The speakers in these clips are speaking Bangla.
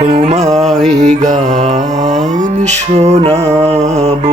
তোমায় গান শোনাব।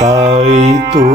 তাই তো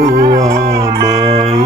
আমায়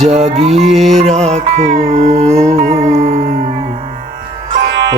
জাগিয়ে রাখো।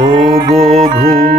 ও গো ঘুম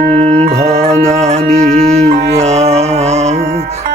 ভাঙানিয়া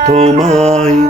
তোমায়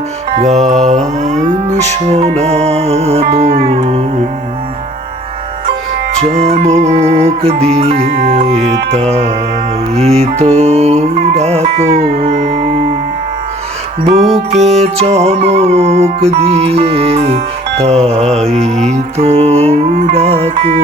গান শোনাবো। চমক দিয়ে তাই তো। ডাকো বুকে চমক দিয়ে তাই তো। ডাকো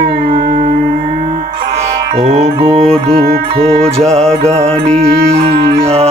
ও গো দুঃখ জাগানিয়া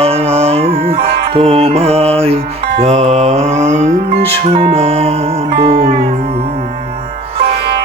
তোমায় গান শোনাবো।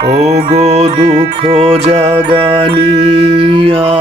ও গো দুঃখ জাগানিয়া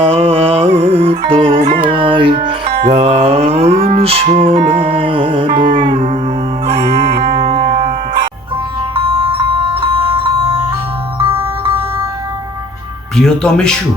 তোমায় গান শোনাবো। প্রিয়তমেশু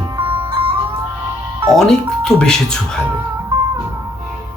অনেক তো বেসেছ ভালো।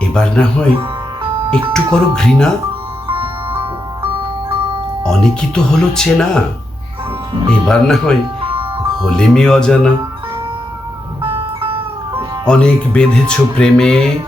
এবার না হয় একটু করো ঘৃণা। অনেকই তো হলো চেনা। এবার না হয় হলেমি অজানা। অনেক বেঁধেছ প্রেমে,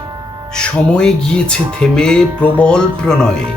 সময় গিয়েছে থেমে প্রবল প্রণয়ে।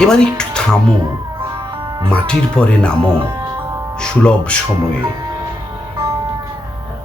এবার একটু থামো, মাটির পরে নামো সুলভ সময়ে।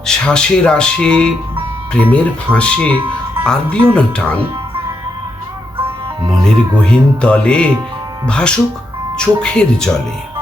শ্বাসের আসে প্রেমের ফাঁসে, আর দিও না টান। মনের গহীন তলে ভাসুক চোখের জলে।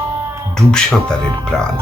ডুব সাঁতারের প্রাণ।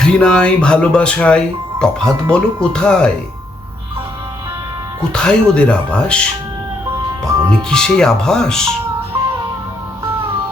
ঘৃণায়, ভালোবাসায় তফাত বলো কোথায়? কোথায় ওদের আভাস পাওনি কি সেই আভাস?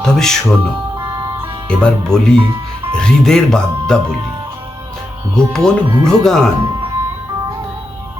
তবে শোনো, এবার বলি, হৃদের বাদ্যা বলি। গোপন গূঢ় গান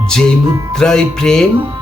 যে মুদ্রায় প্রেম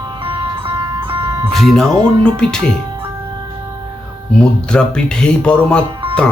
ঘৃণা অন্য পিঠে মুদ্রা পিঠেই পরমাত্মা,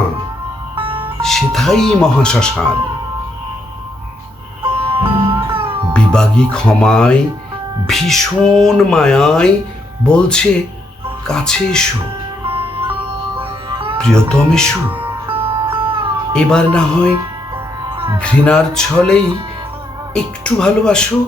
সেথাই মহাশ্মশান। বিবাগী ক্ষমায়, ভীষণ মায়ায় বলছে, কাছে এসো। প্রিয়তম এসো। এবার না হয় ঘৃণার ছলেই একটু ভালোবাসো।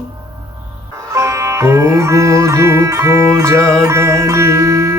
ও গো দুঃখ জাগানি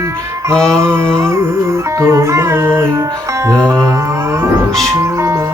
তোমায় শোনা